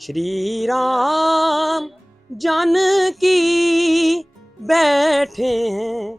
श्री राम जानकी बैठे हैं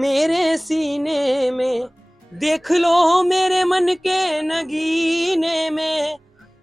मेरे सीने में देख लो मेरे मन के नगीने में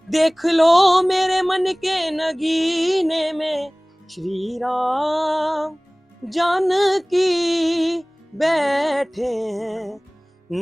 देख लो मेरे मन के नगीने में श्री राम जानकी बैठे हैं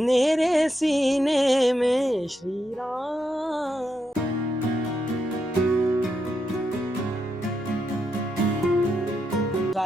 मेरे सीने में श्री राम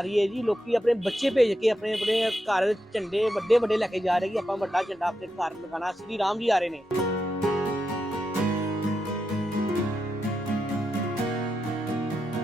ਸਾਰੀ ਹੈ ਜੀ। ਲੋਕੀ ਆਪਣੇ ਬੱਚੇ ਭੇਜ ਕੇ ਆਪਣੇ ਆਪਣੇ ਘਰ ਝੰਡੇ ਵੱਡੇ ਵੱਡੇ ਲੈ ਕੇ ਜਾ ਰਹੇ ਕਿ ਆਪਾਂ ਵੱਡਾ ਝੰਡਾ ਆਪਣੇ ਘਰ ਲਗਾਣਾ ਸ੍ਰੀ ਰਾਮ ਜੀ ਆ ਰਹੇ ਨੇ।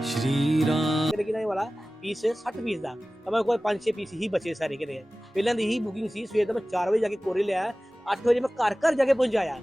ਸ਼੍ਰੀ ਰਾਮ ਮੇਰੇ ਕਿਨਾਂ ਵਾਲਾ ਪੀਸ 60 ਪੀਸ ਦਾ। ਤਾਂ ਮੇਰੇ ਕੋਲ 5-6 ਪੀਸ ਹੀ ਬਚੇ ਸਾਰੇ ਕਿਤੇ। ਪਹਿਲਾਂ ਦੀ ਹੀ ਬੁਕਿੰਗ ਸੀ ਸਵੇਰ ਦਾ ਮੈਂ 4 ਵਜੇ ਜਾ ਕੇ ਕੋਰੇ ਲਿਆ। 8 ਵਜੇ ਮੈਂ ਘਰ ਘਰ ਜਾ ਕੇ ਪਹੁੰਚਾਇਆ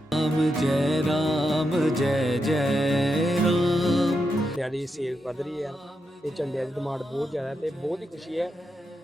ਜੈ ਰਾਮ ਜੈ ਜੈ ਰਾਮ। ਸਾਡੀ ਸੇਲ ਵਧ ਰਹੀ ਹੈ ਤੇ ਝੰਡਿਆਂ ਦੀ ਡਿਮਾਂਡ ਬਹੁਤ ਜ਼ਿਆਦਾ ਹੈ ਤੇ ਬਹੁਤ ਹੀ ਖੁਸ਼ੀ ਹੈ।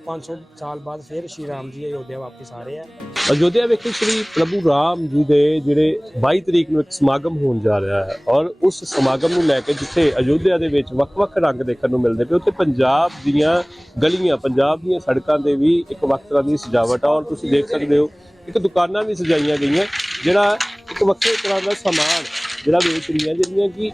500 ਸਾਲ ਬਾਅਦ ਫਿਰ ਸ਼੍ਰੀ ਰਾਮ ਜੀ ਅਯੋਧਿਆ ਵਾਪਸ ਆ ਰਹੇ ਆ। ਅਯੋਧਿਆ ਵਿਖੇ ਸ੍ਰੀ ਪ੍ਰਭੂ ਰਾਮ ਜੀ ਦੇ ਜਿਹੜੇ 22 ਤਰੀਕ ਨੂੰ ਇੱਕ ਸਮਾਗਮ ਹੋਣ ਜਾ ਰਿਹਾ ਹੈ ਔਰ ਉਸ ਸਮਾਗਮ ਨੂੰ ਲੈ ਕੇ ਜਿੱਥੇ ਅਯੋਧਿਆ ਦੇ ਵਿੱਚ ਵੱਖ-ਵੱਖ ਰੰਗ ਦੇਖਣ ਨੂੰ ਮਿਲਦੇ ਪਏ, ਉੱਥੇ ਪੰਜਾਬ ਦੀਆਂ ਗਲੀਆਂ, ਪੰਜਾਬ ਦੀਆਂ ਸੜਕਾਂ ਦੇ ਵੀ ਇੱਕ ਵੱਖ ਤਰ੍ਹਾਂ ਦੀ ਸਜਾਵਟ ਆ ਔਰ ਤੁਸੀਂ ਦੇਖ ਸਕਦੇ ਹੋ, ਇੱਕ ਦੁਕਾਨਾਂ ਵੀ ਸਜਾਈਆਂ ਗਈਆਂ, ਜਿਹੜਾ ਇੱਕ ਵੱਖਰੇ ਤਰ੍ਹਾਂ ਦਾ ਸਮਾਨ, ਜਿਹੜਾ ਵੇਚ ਰਹੀਆਂ, ਜਿਹੜੀਆਂ ਕਿ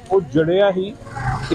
ਉਹ ਜੜਿਆ ਹੀ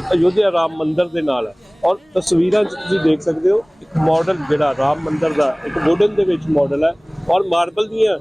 ਅਯੋਧਿਆ ਰਾਮ ਮੰਦਿਰ ਦੇ ਨਾਲ ਹੈ। ਔਰ ਤਸਵੀਰਾਂ 'ਚ ਤੁਸੀਂ ਦੇਖ ਸਕਦੇ ਹੋ, ਇੱਕ ਮਾਡਲ ਜਿਹੜਾ ਰਾਮ ਮੰਦਿਰ ਦਾ, ਇੱਕ ਵੁਡਨ ਦੇ ਵਿੱਚ ਮਾਡਲ ਹੈ। ਔਰ ਮਾਰਬਲ ਦੀਆਂ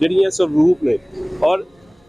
ਜਿਹੜੀਆਂ ਸਰੂਪ ਨੇ, ਔਰ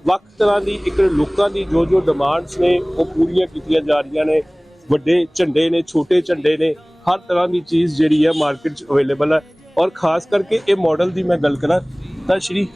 ਵੱਖ ਤਰ੍ਹਾਂ ਦੀ ਇੱਕ ਲੋਕਾਂ ਦੀ ਜੋ ਜੋ ਡਿਮਾਂਡਸ ਨੇ, ਉਹ ਪੂਰੀਆਂ ਕੀਤੀਆਂ ਜਾ ਰਹੀਆਂ ਨੇ। ਵੱਡੇ ਝੰਡੇ ਨੇ, ਛੋਟੇ ਝੰਡੇ ਨੇ, ਹਰ ਤਰ੍ਹਾਂ ਦੀ ਚੀਜ਼ ਜਿਹੜੀ ਹੈ ਮਾਰਕੀਟ 'ਚ ਅਵੇਲੇਬਲ ਹੈ। ਔਰ ਖਾਸ ਕਰਕੇ ਇਹ ਮਾਡਲ ਦੀ ਮੈਂ ਗੱਲ ਕਰਾਂ, ਤਾਂ ਸ਼੍ਰੀ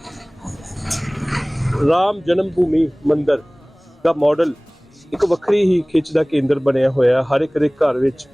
ਰਾਮ ਜਨਮ ਭੂਮੀ ਮੰਦਿਰ ਦਾ ਮਾਡਲ ਇੱਕ ਵੱਖਰੀ ਹੀ ਖਿੱਚ ਦਾ ਕੇਂਦਰ ਬਣਿਆ ਹੋਇਆ, ਹਰ ਇੱਕ ਦੇ ਘਰ ਵਿੱਚ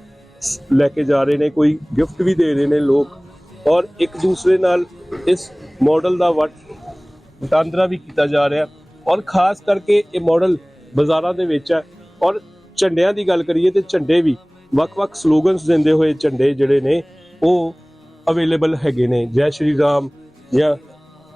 ਲੈ ਕੇ ਜਾ ਰਹੇ ਨੇ, ਕੋਈ ਗਿਫਟ ਵੀ ਦੇ ਰਹੇ ਨੇ ਲੋਕ ਔਰ ਇੱਕ ਦੂਸਰੇ ਨਾਲ ਇਸ ਮਾਡਲ ਦਾ ਵਟ ਵਟਾਂਦਰਾ ਵੀ ਕੀਤਾ ਜਾ ਰਿਹਾ ਔਰ ਖਾਸ ਕਰਕੇ ਇਹ ਮਾਡਲ ਬਾਜ਼ਾਰਾਂ ਦੇ ਵਿੱਚ ਹੈ ਔਰ ਝੰਡਿਆਂ ਦੀ ਗੱਲ ਕਰੀਏ ਤੇ ਝੰਡੇ ਵੀ ਵੱਖ-ਵੱਖ ਸਲੋਗਨਸ ਦਿੰਦੇ ਹੋਏ ਝੰਡੇ ਜਿਹੜੇ ਨੇ, ਉਹ ਅਵੇਲੇਬਲ ਹੈਗੇ ਨੇ। ਜੈ ਸ਼੍ਰੀ ਰਾਮ ਜਾਂ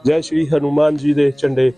ਜੈ ਸ਼੍ਰੀ ਹਨੂਮਾਨ ਜੀ ਦੇ ਝੰਡੇ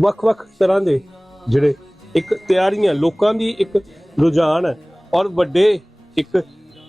ਵੱਖ-ਵੱਖ ਤਰ੍ਹਾਂ ਦੇ ਜਿਹੜੇ ਇੱਕ ਤਿਆਰੀਆਂ, ਲੋਕਾਂ ਦੀ ਇੱਕ ਰੁਝਾਨ ਹੈ ਔਰ ਵੱਡੇ ਇੱਕ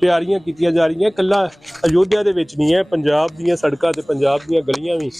ਤਿਆਰੀਆਂ ਕੀਤੀਆਂ ਜਾ ਰਹੀਆਂ। ਕੱਲਾ ਅਯੋਧਿਆ ਦੇ ਵਿੱਚ ਨਹੀਂ ਹੈ, ਪੰਜਾਬ ਦੀਆਂ ਸੜਕਾਂ ਤੇ ਪੰਜਾਬ ਦੀਆਂ ਗਲੀਆਂ ਵੀ।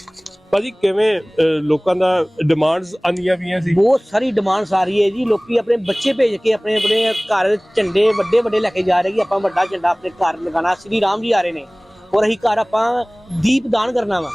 ਭਾਜੀ, ਕਿਵੇਂ ਲੋਕਾਂ ਦਾ ਡਿਮਾਂਡਸ ਆਂਦੀਆਂ ਪਈਆਂ ਸੀ? ਬਹੁਤ ਸਾਰੀ ਡਿਮਾਂਡਸ ਆ ਰਹੀ ਹੈ ਜੀ। ਲੋਕੀ ਆਪਣੇ ਬੱਚੇ ਭੇਜ ਕੇ ਆਪਣੇ ਆਪਣੇ ਘਰ ਝੰਡੇ ਵੱਡੇ ਵੱਡੇ ਲੈ ਕੇ ਜਾ ਰਹੇ ਕਿ ਆਪਾਂ ਵੱਡਾ ਝੰਡਾ ਆਪਣੇ ਘਰ ਲਗਾਣਾ ਸ੍ਰੀ ਰਾਮ ਜੀ ਆ ਰਹੇ ਨੇ। ਔਰ ਅਸੀਂ ਘਰ ਆਪਾਂ ਦੀਪ ਦਾਨ ਕਰਨਾ ਵਾ।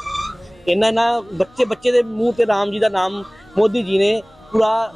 ਇਹਨਾਂ ਇਹਨਾਂ ਬੱਚੇ ਬੱਚੇ ਦੇ ਮੂੰਹ ਤੇ ਰਾਮ ਜੀ ਦਾ ਨਾਮ ਮੋਦੀ ਜੀ ਨੇ ਪੂਰਾ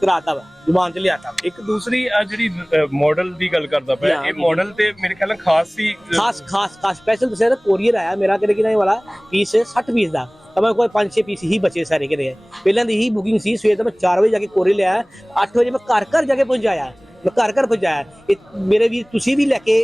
ਕਰਾਤਾ ਵਾ ਜ਼ੁਬਾਨ ਚ ਲਿਆਤਾ ਵਾ। ਇੱਕ ਦੂਸਰੀ ਆਹ ਜਿਹੜੀ ਮਾਡਲ ਦੀ ਗੱਲ ਕਰਦਾ ਪਿਆ ਇਹ। ਮਾਡਲ ਤੇ ਮੇਰੇ ਖਿਆਲ ਨਾਲ ਖਾਸ ਸੀ ਅਹ, ਖਾਸ ਖਾਸ ਖਾਸ। ਸਪੈਸ਼ਲ ਦੱਸਿਆ ਕੋਰੀਅਰ ਆਇਆ ਮੇਰਾ ਕਿਤੇ ਕਿਨਾਂ ਵਾਲਾ ਪੀਸ 60 ਪੀਸ ਦਾ। ਤਾਂ ਮੇਰੇ ਕੋਲ 5-6 ਪੀਸ ਹੀ ਬਚੇ ਸਾਰੇ ਕਿਤੇ ਪਹਿਲਾਂ ਦੀ ਹੀ ਬੁਕਿੰਗ ਸੀ ਸਵੇਰ ਦਾ ਮੈਂ 4 ਵਜੇ ਜਾ ਕੇ ਕੋਰੀਅਰ ਲਿਆ 8 ਵਜੇ ਮੈਂ ਘਰ ਘਰ ਜਾ ਕੇ ਪਹੁੰਚਾਇਆ। ਮੈਂ ਘਰ ਘਰ ਪਹੁੰਚਾਇਆ। ਇਹ ਮੇਰੇ ਵੀ ਤੁਸੀਂ ਵੀ ਲੈ ਕੇ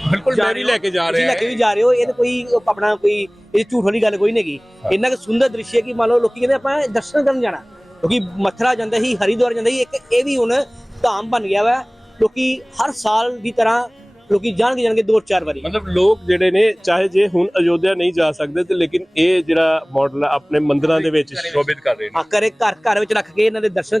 ਬਿਲਕੁਲ ਜਾ ਮੈਂ ਰਹੇ ਵੀ ਹੋ। ਲੈ ਕੇ ਜਾ ਤੁਸੀਂ ਰਿਹਾ ਲੈ ਕੇ ਵੀ ਜਾ ਰਹੇ ਹੋ ਇਹ ਤਾਂ ਕੋਈ ਆਪਣਾ ਕੋਈ ਇਹ ਝੂਠ ਵਾਲੀ ਗੱਲ ਕੋਈ ਨਹੀਂ ਹੈਗੀ। ਇੰਨਾ ਕੁ ਸੁੰਦਰ ਦ੍ਰਿਸ਼ ਹੈ ਕਿ ਮੰਨ ਲਓ ਲੋਕੀ ਕਹਿੰਦੇ ਆਪਾਂ ਦਰਸ਼ਨ ਕਰਨ ਜਾਣਾ। ਕਿਉਂਕਿ ਮਥੁਰਾ ਜਾਂਦਾ ਸੀ ਹਰਿਦੁਆਰ ਜਾਂਦਾ ਸੀ ਇੱਕ ਇਹ ਵੀ ਹੁਣ ਧਾਮ ਬਣ ਗਿਆ ਵਾ। ਲੋਕੀ ਹਰ ਸਾਲ ਦੀ ਤਰ੍ਹਾਂ ਲੋਕੀ ਜਾਣਗੇ ਜਾਣਗੇ ਦੋ ਚਾਰ ਵਾਰੀ। ਮਤਲਬ ਲੋਕ ਜਿਹੜੇ ਨੇ ਚਾਹੇ ਜੇ ਹੁਣ ਅਯੋਧਿਆ ਨਹੀਂ ਜਾ ਸਕਦੇ ਤੇ ਲੇਕਿਨ ਇਹ ਜਿਹੜਾ ਮਾਡਲ ਹੈ ਆਪਣੇ ਮੰਦਿਰਾਂ ਦੇ ਵਿੱਚ ਸ਼ੋਭਿਤ ਕਰ ਰਹੇ ਨੇ। ਆ ਕਰੇ ਘਰ ਘਰ ਵਿੱਚ ਰੱਖ ਕੇ ਇਹਨਾਂ ਦੇ ਦਰਸ਼ਨ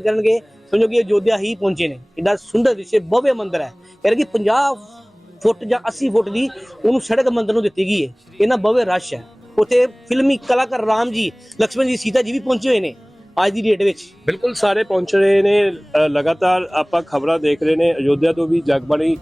ਕਰਨਗੇ। ਸਮਝੋ ਕਿ ਅਯੋਧਿਆ ਹੀ ਪਹੁੰਚੇ ਨੇ। ਇਹਦਾ ਸੁੰਦਰ ਦ੍ਰਿਸ਼ ਹੈ, ਭਵਯ ਮੰਦਿਰ ਹੈ। ਕਹਿੰਦੇ ਕਿ 50 ਫੁੱਟ ਜਾਂ 80 ਫੁੱਟ ਦੀ ਉਹਨੂੰ ਸੜਕ ਮੰਦਿਰ ਨੂੰ ਦਿੱਤੀ ਗਈ ਹੈ। ਇਹਨਾਂ ਭਵਯ ਰਸ਼ ਹੈ। ਉੱਥੇ ਫਿਲਮੀ ਕਲਾਕਾਰ ਰਾਮ ਜੀ ਲਕਸ਼ਮਣ ਜੀ ਸੀਤਾ ਜੀ ਵੀ ਪਹੁੰਚੇ ਹੋਏ ਨੇ। ਅੱਜ ਦੀ ਡੇਟ ਵਿੱਚ ਬਿਲਕੁਲ ਸਾਰੇ ਪਹੁੰਚ ਰਹੇ ਨੇ ਲਗਾਤਾਰ ਆਪਾਂ ਖਬਰਾਂ ਦੇਖ ਰਹੇ ਨੇ ਅਯੋਧਿਆ ਤੋਂ ਵੀ ਜਗਬਾਣੀ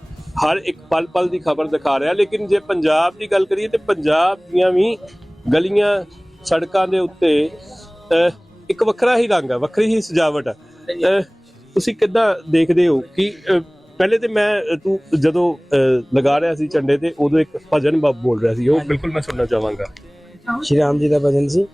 ਹਰ ਇੱਕ ਪਲ ਪਲ ਦੀ ਖਬਰ ਦਿਖਾ ਰਿਹਾ। ਲੇਕਿਨ ਜੇ ਪੰਜਾਬ ਦੀ ਗੱਲ ਕਰੀਏ ਤੇ ਪੰਜਾਬ ਦੀਆਂ ਵੀ ਗਲੀਆਂ ਸੜਕਾਂ ਦੇ ਉੱਤੇ ਇੱਕ ਵੱਖਰਾ ਹੀ ਰੰਗ ਹੈ ਵੱਖਰੀ ਹੀ ਸਜਾਵਟ ਹੈ ਤੁਸੀਂ ਕਿੱਦਾਂ ਦੇਖਦੇ ਹੋ ਕਿ ਪਹਿਲੇ ਤੇ ਮੈਂ ਤੂੰ ਜਦੋਂ ਅ, ਲਗਾ ਰਿਹਾ ਸੀ ਝੰਡੇ ਤੇ ਉਦੋਂ ਇੱਕ ਭਜਨ ਬਾਬ ਬੋਲ ਰਿਹਾ ਸੀ ਉਹ ਬਿਲਕੁਲ ਮੈਂ ਸੁਣਨਾ ਚਾਹਾਂਗਾ। ਸ਼੍ਰੀ ਰਾਮ ਜੀ ਦਾ ਭਜਨ ਸੀ।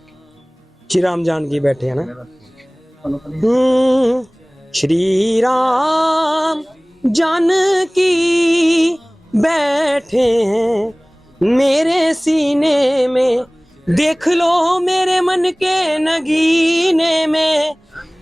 ਸ਼੍ਰੀ ਰਾਮ ਜਾਣ ਕੇ ਬੈਠੇ ਹਨ श्री राम जान की बैठे हैं। मेरे सीने में, देख लो मेरे मन के नगीने में।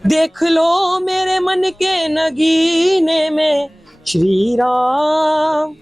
देख लो मेरे मन के नगीने में। श्री राम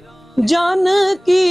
जान की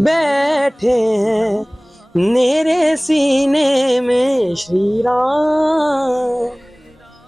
बैठे हैं। मेरे सीने में श्री राम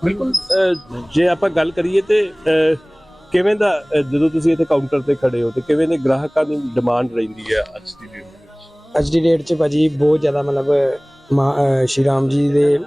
ਬਿਲਕੁਲ ਅਹ, ਜੇ ਆਪਾਂ ਗੱਲ ਕਰੀਏ ਤੇ ਅਹ, ਕਿਵੇਂ ਦਾ ਅਹ, ਜਦੋਂ ਤੁਸੀਂ ਇੱਥੇ ਕਾਊਂਟਰ ਤੇ ਖੜੇ ਹੋ ਤੇ ਕਿਵੇਂ ਦੇ ਗ੍ਰਾਹਕਾਂ ਦੀ ਡਿਮਾਂਡ ਰਹਿੰਦੀ ਹੈ ਅੱਜ ਦੀ ਡੇਟ ਵਿੱਚ ਅੱਜ ਦੀ ਡੇਟ 'ਚ ਭਾਜੀ ਬਹੁਤ ਜ਼ਿਆਦਾ ਮਤਲਬ ਮਾ- ਅਹ ਸ਼੍ਰੀ ਰਾਮ ਜੀ ਦੇ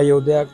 ਅਯੋਧਿਆ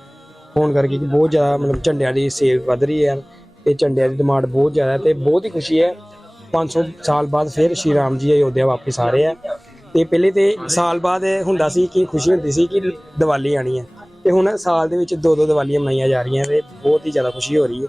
ਹੋਣ ਕਰਕੇ ਕਿ ਬਹੁਤ ਜ਼ਿਆਦਾ ਮਤਲਬ ਝੰਡਿਆਂ ਦੀ ਸੇਲ ਵੱਧ ਰਹੀ ਹੈ ਤੇ ਝੰਡਿਆਂ ਦੀ ਡਿਮਾਂਡ ਬਹੁਤ ਜ਼ਿਆਦਾ ਹੈ ਤੇ ਬਹੁਤ ਹੀ ਖੁਸ਼ੀ ਹੈ 500 ਸਾਲ ਬਾਅਦ ਫਿਰ ਸ਼੍ਰੀ ਰਾਮ ਜੀ ਅਯੋਧਿਆ ਵਾਪਸ ਆ ਰਹੇ ਆ ਤੇ ਪਹਿਲੇ ਤੇ ਸਾਲ ਬਾਅਦ ਹੁੰਦਾ ਸੀ ਕਿ ਖੁਸ਼ੀ ਹੁੰਦੀ ਸੀ ਕਿ ਦੀਵਾਲੀ ਆਣੀ ਹੈ। ਤੇ ਹੁਣ ਸਾਲ ਦੇ ਵਿੱਚ ਦੋ ਦੋ ਦੀਵਾਲੀਆਂ ਮਨਾਈਆਂ ਜਾ ਰਹੀਆਂ ਤੇ ਬਹੁਤ ਹੀ ਜ਼ਿਆਦਾ ਖੁਸ਼ੀ ਹੋ ਰਹੀ ਹੈ।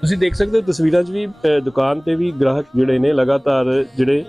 ਤੁਸੀਂ ਦੇਖ ਸਕਦੇ ਹੋ ਤਸਵੀਰਾਂ 'ਚ ਵੀ ਦੁਕਾਨ ਤੇ ਵੀ ਗ੍ਰਾਹਕ ਜਿਹੜੇ ਨੇ ਲਗਾਤਾਰ ਜਿਹੜੇ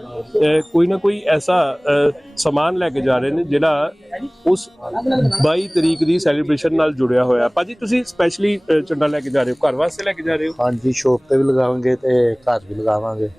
ਕੋਈ ਨਾ ਕੋਈ ਐਸਾ ਸਮਾਨ ਲੈ ਕੇ ਜਾ ਰਹੇ ਨੇ ਜਿਹੜਾ ਉਸ 22 ਤਰੀਕ ਦੀ ਸੈਲੀਬ੍ਰੇਸ਼ਨ ਨਾਲ ਜੁੜਿਆ ਹੋਇਆ। ਭਾਜੀ ਤੁਸੀਂ ਸਪੈਸ਼ਲੀ ਝੰਡਾ ਲੈ ਕੇ ਜਾ ਰਹੇ ਹੋ ਘਰ ਵਾਸਤੇ ਲੈ ਕੇ ਜਾ ਰਹੇ ਹੋ? ਹਾਂਜੀ ਸ਼ੋਪ ਤੇ ਵੀ ਲਗਾਵਾਂਗੇ ਤੇ ਘਰ ਵੀ ਲਗਾਵਾਂਗੇ।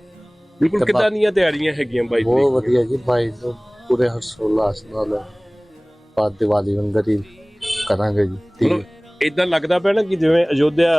ਬਿਲਕੁਲ ਤੇ ਕਿੱਦਾਂ ਦੀਆਂ ਤਿਆਰੀਆਂ ਹੈਗੀਆਂ 22 ਬਹੁਤ ਵਧੀਆ ਜੀ ਭਾਈ ਨੂੰ ਪੂਰੇ ਹਰਸ਼ੋਲਾਸ ਨਾਲ ਬਾਦ ਦੀਵਾਲੀ ਵਾਂਗਰ ਹੀ ਕਰਾਂਗੇ ਜੀ ਤੇ ਇਦਾਂ ਲੱਗਦਾ ਪਿਆ ਨਾ ਕਿ ਜਿਵੇਂ ਅਯੋਧਿਆ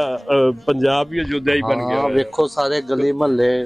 ਪੰਜਾਬ ਵੀ ਅਯੋਧਿਆ ਹੀ ਬਣ ਗਿਆ ਹਾਂ। ਵੇਖੋ ਸਾਰੇ ਗਲੀ ਮਹੱਲੇ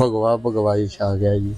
ਭਗਵਾ ਭਗਵਾਈ ਛਾ ਗਿਆ ਜੀ।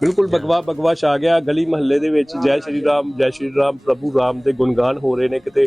ਬਿਲਕੁਲ ਬਗਵਾ ਬਗਵਾ ਛਾ ਗਿਆ ਗਲੀ ਮਹੱਲੇ ਦੇ ਵਿੱਚ ਜੈ ਸ਼੍ਰੀ ਰਾਮ ਜੈ ਸ਼੍ਰੀ ਰਾਮ ਪ੍ਰਭੂ ਰਾਮ ਦੇ ਗੁਣਗਾਨ ਹੋ ਰਹੇ ਨੇ ਕਿਤੇ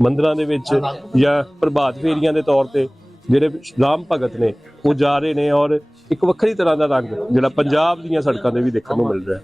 ਮੰਦਰਾਂ ਦੇ ਵਿੱਚ ਜਾਂ ਪ੍ਰਭਾਤ ਫੇਰੀਆਂ ਦੇ ਤੌਰ ਤੇ। ਜਿਹੜੇ ਰਾਮ ਭਗਤ ਨੇ, ਉਹ ਜਾ ਰਹੇ ਨੇ ਔਰ ਇੱਕ ਵੱਖਰੀ ਤਰ੍ਹਾਂ ਦਾ ਰੰਗ ਜਿਹੜਾ ਪੰਜਾਬ ਦੀਆਂ ਸੜਕਾਂ ਦੇ ਵੀ ਦੇਖਣ ਨੂੰ ਮਿਲ ਰਿਹਾ ਹੈ।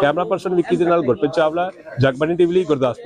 ਕੈਮਰਾ ਪਰਸਨ ਵਿੱਕੀ ਦੇ ਨਾਲ ਗੁਰਪ੍ਰੀਤ ਚਾਵਲਾ, ਜਗਬਾਣੀ ਟੀਵੀ ਲਈ ਗੁਰਦਾਸਪੁਰ।